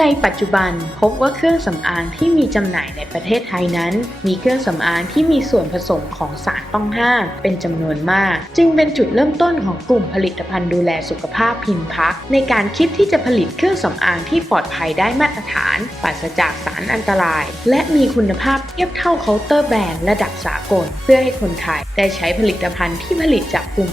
ในปัจจุบันพบว่าเครื่องสำอางที่มีจำหน่ายในประเทศไทยนั้น มีเครื่องสำอางที่มีส่วนผสมของสารต้องห้ามเป็นจำนวนมาก จึงเป็นจุดเริ่มต้นของกลุ่มผลิตภัณฑ์ดูแลสุขภาพพิมพ์พัก ในการคิดที่จะผลิตเครื่องสำอางที่ปลอดภัยได้มาตรฐาน ปราศจากสารอันตราย และมีคุณภาพเทียบเท่าเคาน์เตอร์แบรนด์ระดับสากล เพื่อให้คนไทยได้ใช้ผลิตภัณฑ์ที่ผลิตจากภูมิ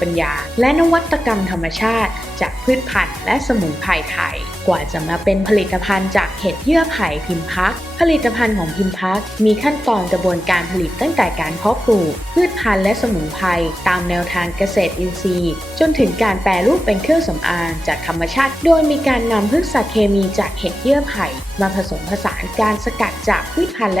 ปัญญา และนวัตกรรมธรรมชาติ จากพืชพันธุ์และสมุนไพรไทย กว่าจะมาเป็นผลิตภัณฑ์จากเห็ดเยื่อไผ่พิมพัก ผลิตภัณฑ์ของพิมพ์พัก มีขั้นตอนกระบวนการผลิตตั้งแต่การเพาะปลูก พืชพันธุ์และสมุนไพรตามแนวทางเกษตรอินทรีย์ จนถึงการแปรรูปเป็นเครื่องสำอางจากธรรมชาติ โดยมีการนำพืชสัตว์เคมีจากเห็ดเยื่อไผ่มาผสมผสานการสกัดจากพืชพันธุ์แล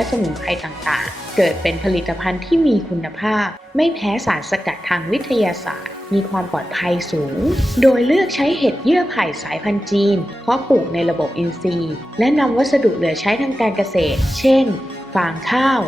ะสมุนไพรต่างๆ เกิดเป็นผลิตภัณฑ์ที่มีคุณภาพ ไม่แพ้สารสกัดทางวิทยาศาสตร์ มีความปลอดภัยสูง โดยเลือกใช้เห็ดเยื่อไผ่สายพันธุ์จีน เพาะปลูกในระบบอินทรีย์ และนำวัสดุเหลือใช้ทางการเกษตร เช่น ฟางข้าว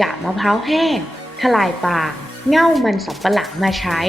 กากมะพร้าวแห้ง ทลายปาล์มเง่ามันสำปะหลังมาใช้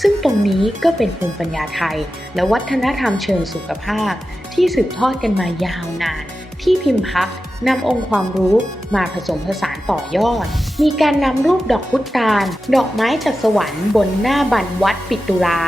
ซึ่งตรงนี้ก็เป็นภูมิปัญญาไทย และวัฒนธรรมเชิงสุขภาพ ที่สืบทอดกันมายาวนาน ที่พิมพ์พัก นำองค์ความรู้มาผสมผสานต่อยอด มีการนำรูปดอกพุตาล ดอกไม้จากสวรรค์บนหน้าบันวัดปิตุลา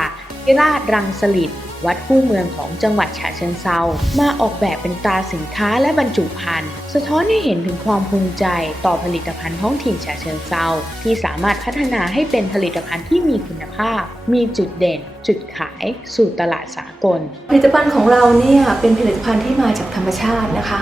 ที่ราชรังสลิดวัดคู่เมืองของจังหวัดฉะเชิงเซามาออกแบบเป็นตราสินค้าและบรรจุภัณฑ์ สะท้อนให้เห็นถึงความภูมิใจต่อผลิตภัณฑ์ท้องถิ่นฉะเชิงเซาที่สามารถพัฒนาให้เป็นผลิตภัณฑ์ที่มีคุณภาพ มีจุดเด่น จุดขายสู่ตลาดสากล ผลิตภัณฑ์ของเราเนี่ยเป็นผลิตภัณฑ์ที่มาจากธรรมชาตินะคะ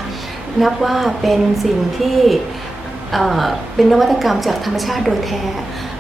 นับว่าเป็นสิ่งที่เป็นนวัตกรรมจากธรรมชาติโดยแท้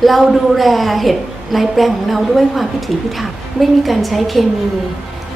เราดูแลเห็ดในแปลงของเราด้วยความพิถีพิถันไม่มีการใช้เคมี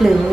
หรือ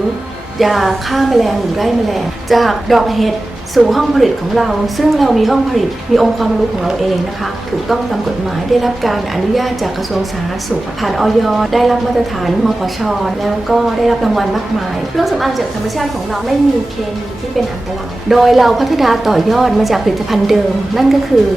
ยาฆ่าแมลงหรือไล่แมลง จากดอกเห็ด สู่ห้องผลิตของเรา ซึ่งเรามีห้องผลิตมีองค์ความรู้ของเราเองนะคะ ถูกต้องตามกฎหมายได้รับการอนุญาตจากกระทรวงสาธารณสุข ผ่านออยได้รับมาตรฐานมพชแล้วก็ได้รับรางวัลมากมายเครื่องสำอางจากธรรมชาติของเราไม่มีเคมีที่เป็นอันตรายโดยเราพัฒนาต่อยอดมาจากผลิตภัณฑ์เดิม นั่นก็คือ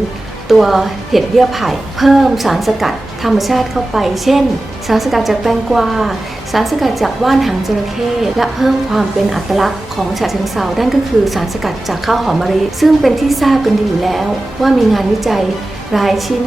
ตัวเห็ดเยื่อไผ่ เพิ่มสารสกัดธรรมชาติเข้าไป เช่น สารสกัดจากแตงกวา สารสกัดจากว่านหางจระเข้และเพิ่มความเป็นอัตลักษณ์ของฉะเชิงเซานั่นก็คือสารสกัดจากข้าวหอมมะลิซึ่งเป็นที่ทราบกันดีอยู่แล้ว ว่ามีงานวิจัย หลายชิ้น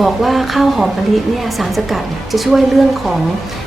บอกว่าข้าวหอมมะลิเนี่ยสารสกัดจะช่วยเรื่องของ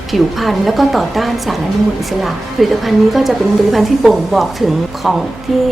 ผิวพรรณแล้วก็ต่อต้านสารอนุมูลอิสระ ผลิตภัณฑ์นี้ก็จะเป็นผลิตภัณฑ์ที่บ่งบอกถึงของที่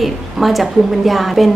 มาจากภูมิปัญญา เป็น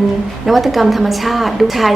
นวัตกรรมธรรมชาติดูใช้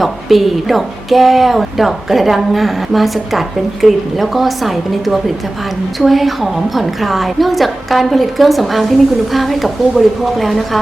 ดอกปีดอกแก้ว ดอกกระดังงา มาสกัดเป็นกลิ่น แล้วก็ใส่ไปในตัวผลิตภัณฑ์ ช่วยให้หอมผ่อนคลาย นอกจากการผลิตเครื่องสำอางที่มีคุณภาพให้กับผู้บริโภคแล้วนะคะ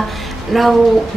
เรา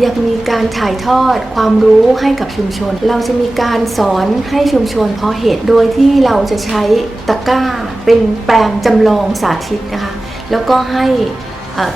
ยังมีการถ่ายทอดความรู้ให้กับชุมชน เราจะมีการสอนให้ชุมชนเพาะเห็ดโดยที่เราจะใช้ตะกร้า เป็นแปลงจำลองสาธิตนะคะ แล้วก็ให้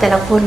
แต่ละคน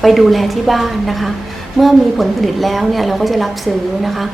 ไปดูแลที่บ้านนะคะ เมื่อมีผลผลิตแล้วเนี่ยเราก็จะรับซื้อนะคะ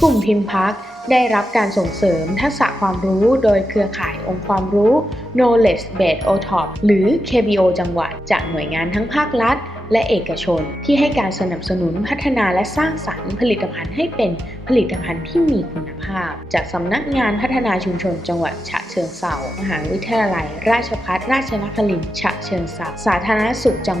กลุ่มพิมพ์พัก ได้รับการส่งเสริมทักษะความรู้โดยเครือข่ายองค์ความรู้ Knowledge Base OTOP หรือ KBO จังหวัด จากหน่วยงานทั้งภาครัฐ และเอกชน ที่ให้การสนับสนุนพัฒนาและสร้างสรรค์ผลิตภัณฑ์ให้เป็นผลิตภัณฑ์ที่มีคุณภาพ จากสำนักงานพัฒนาชุมชนจังหวัดฉะเชิงเทรามหาวิทยาลัย ราชภัฏราชนครินทร์ฉะเชิงเทราสาธารณสุขจัง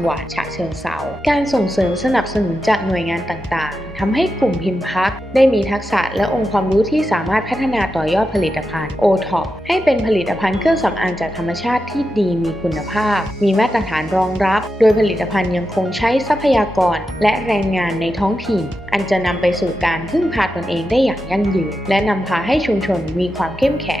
หวัดฉะเชิงเทราการส่งเสริมสนับสนุนจากหน่วยงานต่างๆทำให้กลุ่มพิมพ์พัก ได้มีทักษะและองค์ความรู้ที่สามารถพัฒนาต่อยอดผลิตภัณฑ์ O-TOP ให้เป็นผลิตภัณฑ์เครื่องสำอางจากธรรมชาติที่ดีมีคุณภาพ มีมาตรฐานรองรับ โดยผลิตภัณฑ์ยังคงใช้ทรัพยากรและแรงงานในท้องถิ่นอันจะนำไปสู่การพึ่งพาตนเองได้อย่างยั่งยืน และนำพาให้ชุมชนมีความเข้มแข็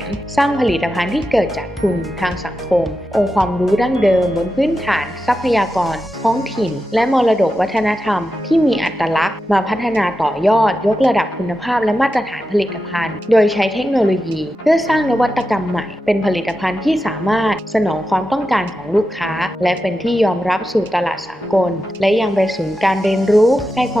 ง สร้างผลิตภัณฑ์ที่เกิดจากทุนทางสังคม องค์ความรู้ดั้งเดิมบนพื้นฐาน ทรัพยากร ท้องถิ่น และมรดกวัฒนธรรม ที่มีอัตลักษณ์ มาพัฒนาต่อยอด ยกระดับคุณภาพและมาตรฐานผลิตภัณฑ์ โดยใช้เทคโนโลยี เพื่อสร้างนวัตกรรมใหม่ เป็นผลิตภัณฑ์ที่สามารถสนองความต้องการของลูกค้า และเป็นที่ยอมรับสู่ตลาดสากล และยังไปสู่การเรียนรู้ให้คว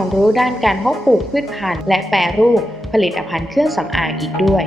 ามรู้ด้านการการเพาะปลูกพืชพันธุ์และแปรรูปผลิตภัณฑ์เครื่องสำอางอีกด้วย